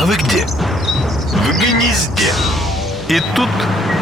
А вы где? В гнезде. И тут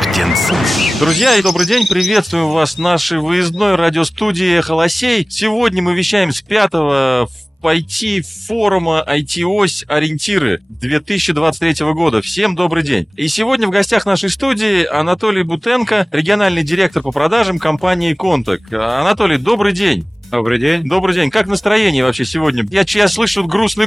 птенцы. Друзья, добрый день, приветствуем вас в нашей выездной радиостудии «Холосей». Сегодня мы вещаем с пятого пойти форума IT-ось «Ориентиры» 2023 года. Всем добрый день. И сегодня в гостях нашей студии Анатолий Бутенко, региональный директор по продажам компании «Контак». Анатолий, добрый день. Добрый день. Добрый день. Как настроение вообще сегодня? Я, я слышу грустный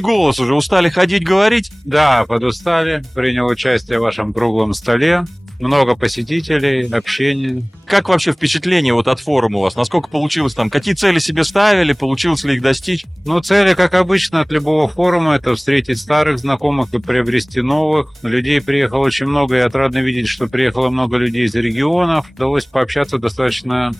голос уже. Устали ходить, говорить? Да, подустали. Принял участие в вашем круглом столе много посетителей, общения. Как вообще впечатление вот от форума у вас? Насколько получилось там? Какие цели себе ставили? Получилось ли их достичь? Ну, цели, как обычно, от любого форума, это встретить старых знакомых и приобрести новых. Людей приехало очень много, и отрадно видеть, что приехало много людей из регионов. Удалось пообщаться достаточно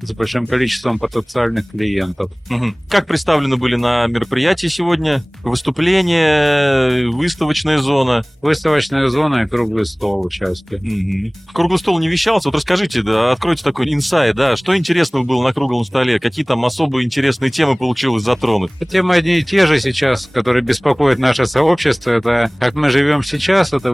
с большим количеством потенциальных клиентов. Угу. Как представлены были на мероприятии сегодня? Выступления, выставочная зона? Выставочная зона и круглый стол участки. Угу. Круглый стол не вещался. Вот расскажите, да, откройте такой инсайт, да, что интересного было на круглом столе? Какие там особо интересные темы получилось затронуть? Темы одни и те же сейчас, которые беспокоят наше сообщество. Это как мы живем сейчас, это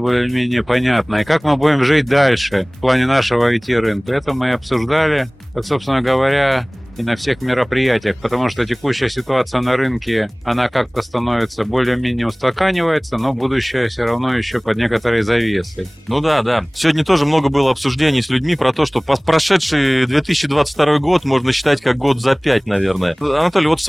более-менее понятно, и как мы будем жить дальше в плане нашего IT-рынка. Это мы обсуждали. Так, собственно говоря, и на всех мероприятиях, потому что текущая ситуация на рынке, она как-то становится более-менее устаканивается, но будущее все равно еще под некоторой завесой. Ну да, да. Сегодня тоже много было обсуждений с людьми про то, что прошедший 2022 год можно считать как год за пять, наверное. Анатолий, вот с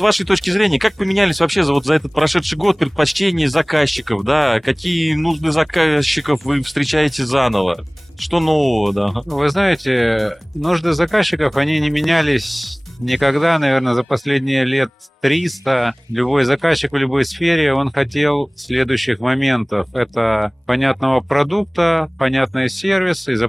вашей точки зрения, как поменялись вообще за, вот за этот прошедший год предпочтения заказчиков, да? Какие нужды заказчиков вы встречаете заново? Что нового, да? Вы знаете, нужды заказчиков, они не менялись никогда, наверное, за последние лет 300 любой заказчик в любой сфере, он хотел следующих моментов. Это понятного продукта, понятный сервис и за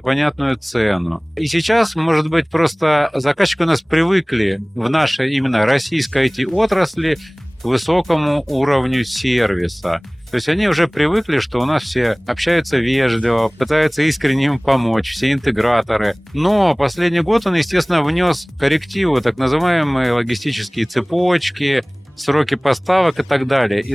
понятную цену. И сейчас, может быть, просто заказчики у нас привыкли в нашей именно российской IT-отрасли к высокому уровню сервиса. То есть они уже привыкли, что у нас все общаются вежливо, пытаются искренне им помочь, все интеграторы. Но последний год он, естественно, внес коррективы, так называемые логистические цепочки, сроки поставок и так далее. И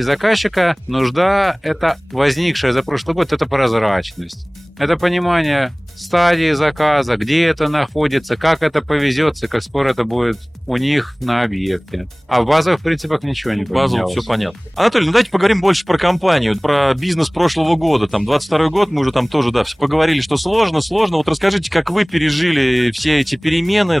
заказчика нужда, это возникшая за прошлый год, это прозрачность. Это понимание стадии заказа, где это находится, как это повезется, как скоро это будет у них на объекте. А в базовых принципах ничего не поменялось. Базово все понятно. Анатолий, ну давайте поговорим больше про компанию, про бизнес прошлого года. Там 22 год, мы уже там тоже, да, поговорили, что сложно, сложно. Вот расскажите, как вы пережили все эти перемены,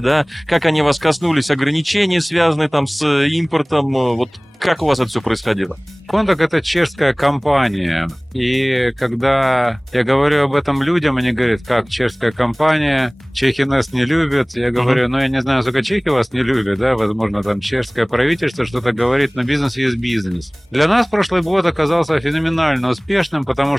да, как они вас коснулись, ограничения, связанные там с импортом, вот как у вас это все происходило? Контак — это чешская компания. И когда я говорю об этом людям, они говорят, как чешская компания, чехи нас не любят. Я говорю, ну я не знаю, сколько чехи вас не любят, да, возможно, там чешское правительство что-то говорит, но бизнес есть бизнес. Для нас прошлый год оказался феноменально успешным, потому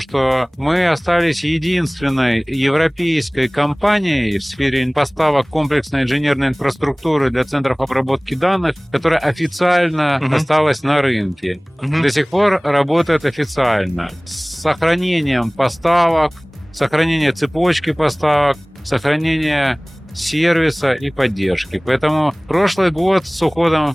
что мы остались единственной европейской компанией в сфере поставок комплексной инженерной инфраструктуры для центров обработки данных, которая официально угу. осталась на рынке. Угу. До сих пор работает официально. С сохранением поставок, сохранение цепочки поставок, сохранение сервиса и поддержки. Поэтому прошлый год с уходом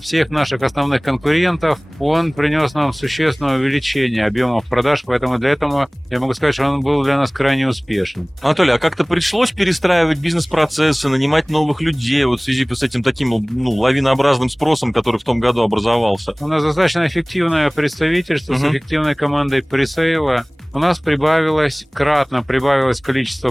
всех наших основных конкурентов, он принес нам существенное увеличение объемов продаж, поэтому для этого я могу сказать, что он был для нас крайне успешным. Анатолий, а как-то пришлось перестраивать бизнес-процессы, нанимать новых людей вот в связи с этим таким ну, лавинообразным спросом, который в том году образовался? У нас достаточно эффективное представительство угу. с эффективной командой пресейла. У нас прибавилось, кратно прибавилось количество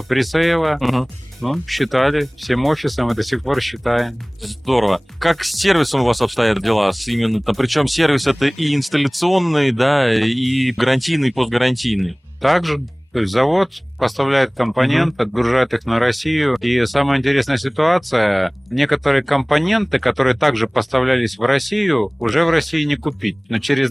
пресейла. Угу. Ну, считали всем офисом и до сих пор считаем. Здорово. Как с сервисом у вас обстоят дела? Именно там, причем сервис это и инсталляционный, да, и гарантийный, и постгарантийный. Также то есть завод поставляет компоненты, отгружает их на Россию. И самая интересная ситуация, некоторые компоненты, которые также поставлялись в Россию, уже в России не купить. Но через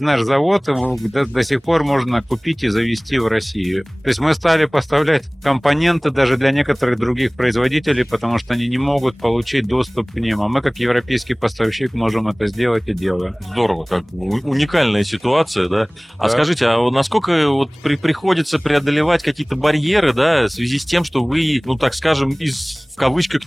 наш завод до, до сих пор можно купить и завести в Россию. То есть мы стали поставлять компоненты даже для некоторых других производителей, потому что они не могут получить доступ к ним. А мы, как европейский поставщик, можем это сделать и делаем. Здорово, как уникальная ситуация, да? А да. скажите, а насколько вот при, приходится преодолевать преодолевать какие-то барьеры, да, в связи с тем, что вы, ну, так скажем, из, в кавычках,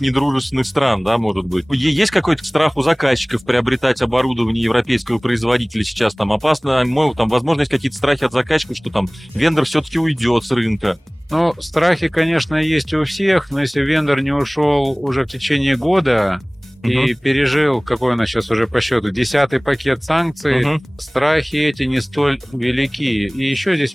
недружественных стран, да, может быть. Есть какой-то страх у заказчиков приобретать оборудование европейского производителя сейчас? Там опасно, может, там, возможно, есть какие-то страхи от заказчиков, что там вендор все-таки уйдет с рынка. Ну, страхи, конечно, есть у всех, но если вендор не ушел уже в течение года, и пережил, какой у нас сейчас уже по счету, десятый пакет санкций, угу. страхи эти не столь велики. И еще здесь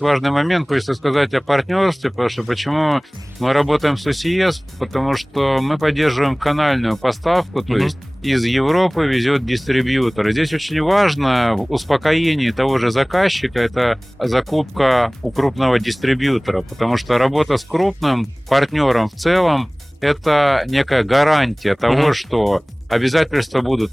важный момент, хочется сказать о партнерстве, потому что почему мы работаем с ОСИЕС, потому что мы поддерживаем канальную поставку, то угу. есть из Европы везет дистрибьютор. И здесь очень важно в успокоении того же заказчика это закупка у крупного дистрибьютора, потому что работа с крупным партнером в целом это некая гарантия того, угу. что обязательства будут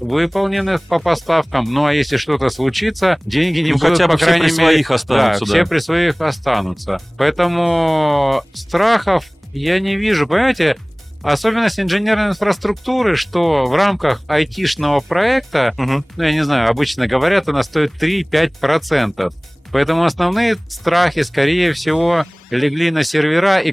выполнены по поставкам, ну а если что-то случится, деньги не ну, будут, хотя бы по крайней все при мере, своих останутся. Да, да, все при своих останутся. Поэтому страхов я не вижу. Понимаете, Особенность инженерной инфраструктуры, что в рамках айтишного проекта, угу. ну, я не знаю, обычно говорят, она стоит 3-5%. Поэтому основные страхи, скорее всего, легли на сервера и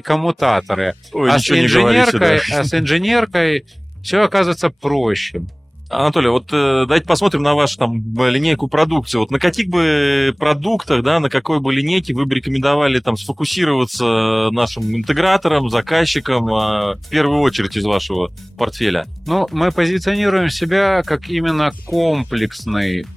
коммутаторы. Ой, а, с инженеркой, говорите, да. а с инженеркой все оказывается проще. Анатолий, вот э, давайте посмотрим на вашу там линейку продукции. Вот на каких бы продуктах, да, на какой бы линейке вы бы рекомендовали там сфокусироваться нашим интеграторам, заказчикам, э, в первую очередь из вашего портфеля? Ну, мы позиционируем себя как именно комплексный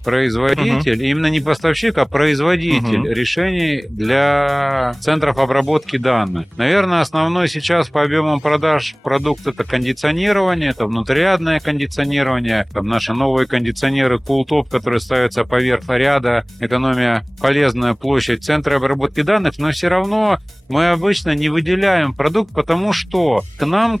производитель, uh-huh. именно не поставщик, а производитель uh-huh. решений для центров обработки данных. Наверное, основной сейчас по объемам продаж продукт это кондиционирование, это внутрирядное кондиционирование, там наши новые кондиционеры Cooltop, которые ставятся поверх ряда, экономия полезная площадь центра обработки данных, но все равно мы обычно не выделяем продукт, потому что к нам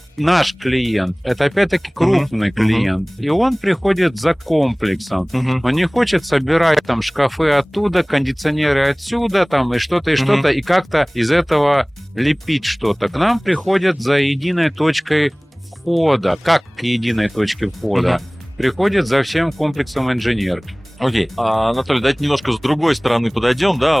наш клиент, это опять-таки крупный uh-huh. клиент, uh-huh. и он приходит за комплексом. Uh-huh. Он не хочет собирать там шкафы оттуда, кондиционеры отсюда, там и что-то, и угу. что-то, и как-то из этого лепить что-то. К нам приходят за единой точкой входа. Как к единой точке входа? Угу. Приходят за всем комплексом инженерки. Окей. А, Анатолий, давайте немножко с другой стороны подойдем. Да,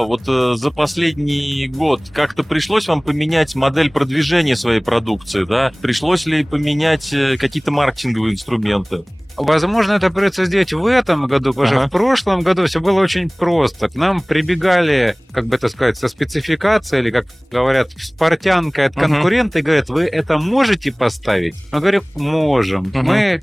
вот э, за последний год как-то пришлось вам поменять модель продвижения своей продукции, да? Пришлось ли поменять э, какие-то маркетинговые инструменты? Возможно, это придется сделать в этом году, потому ага. что в прошлом году все было очень просто. К нам прибегали, как бы это сказать, со спецификацией, или, как говорят, с портянкой от конкурента, ага. и говорят, вы это можете поставить? Мы говорим, можем. Ага. Мы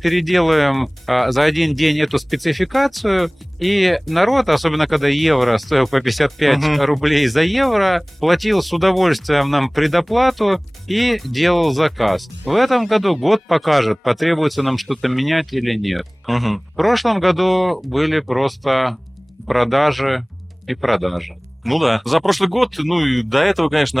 переделаем а, за один день эту спецификацию, и народ, особенно когда евро стоил по 55 ага. рублей за евро, платил с удовольствием нам предоплату и делал заказ. В этом году год покажет, потребуется нам что-то менять или нет. Угу. В прошлом году были просто продажи и продажи. Ну да. За прошлый год, ну и до этого, конечно,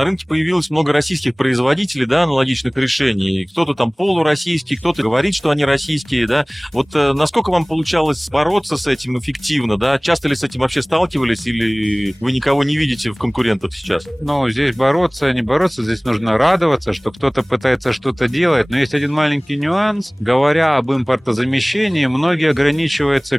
на рынке появилось много российских производителей, да, аналогичных решений. Кто-то там полуроссийский, кто-то говорит, что они российские, да. Вот э, насколько вам получалось бороться с этим эффективно, да? Часто ли с этим вообще сталкивались или вы никого не видите в конкурентах сейчас? Ну, здесь бороться, не бороться, здесь нужно радоваться, что кто-то пытается что-то делать. Но есть один маленький нюанс. Говоря об импортозамещении, многие ограничиваются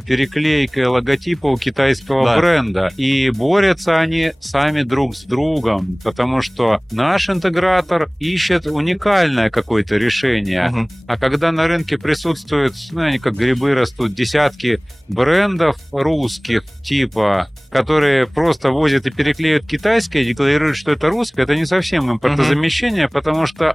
переклейкой логотипа у китайского да. бренда. И борются они они сами друг с другом, потому что наш интегратор ищет уникальное какое-то решение. Угу. А когда на рынке присутствуют, ну, они как грибы растут, десятки брендов русских типа, которые просто возят и переклеивают китайское и декларируют, что это русское, это не совсем импортозамещение, угу. потому что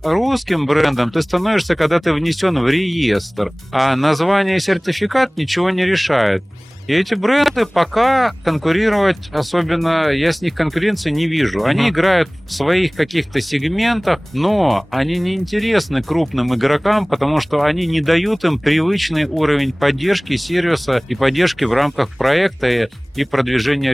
русским брендом ты становишься, когда ты внесен в реестр, а название и сертификат ничего не решает. И эти бренды пока конкурировать особенно, я с них конкуренции не вижу. Они угу. играют в своих каких-то сегментах, но они не интересны крупным игрокам, потому что они не дают им привычный уровень поддержки сервиса и поддержки в рамках проекта и продвижения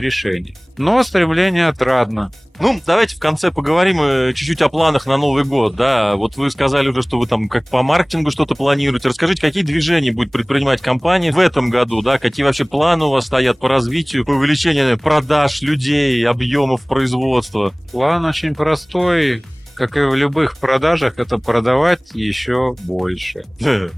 решений. Но стремление отрадно. Ну, давайте в конце поговорим э, чуть-чуть о планах на Новый год, да. Вот вы сказали уже, что вы там как по маркетингу что-то планируете. Расскажите, какие движения будет предпринимать компания в этом году, да? Какие вообще планы у вас стоят по развитию, по увеличению продаж людей, объемов производства? План очень простой как и в любых продажах, это продавать еще больше.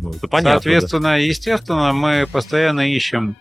Ну, это понятно. Соответственно, да. естественно, мы постоянно ищем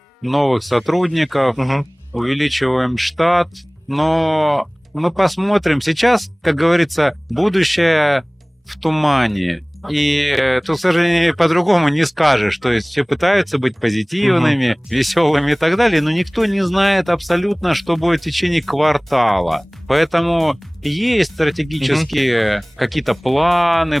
новых сотрудников, угу. увеличиваем штат, но мы посмотрим. Сейчас, как говорится, будущее в тумане. И э, тут, к сожалению, по-другому не скажешь. То есть все пытаются быть позитивными, угу. веселыми и так далее, но никто не знает абсолютно, что будет в течение квартала. Поэтому есть стратегические угу. какие-то планы,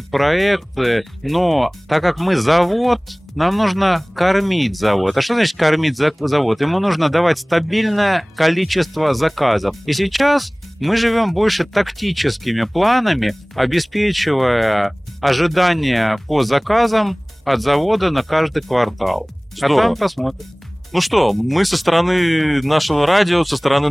проекты, но так как мы завод, нам нужно кормить завод. А что значит кормить завод? Ему нужно давать стабильное количество заказов. И сейчас мы живем больше тактическими планами, обеспечивая ожидания по заказам от завода на каждый квартал. Здорово. А там посмотрим. Ну что, мы со стороны нашего радио, со стороны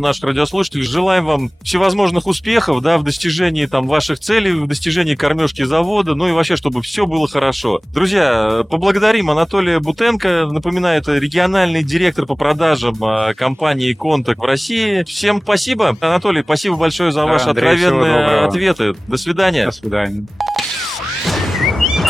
наших радиослушателей желаем вам всевозможных успехов, да, в достижении там ваших целей, в достижении кормежки завода, ну и вообще, чтобы все было хорошо. Друзья, поблагодарим Анатолия Бутенко, напоминаю, это региональный директор по продажам а, компании Контакт в России. Всем спасибо. Анатолий, спасибо большое за да, ваши Андрей, откровенные ответы. До свидания. До свидания.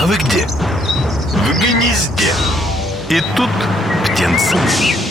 А вы где? В гнезде. И тут птенцы.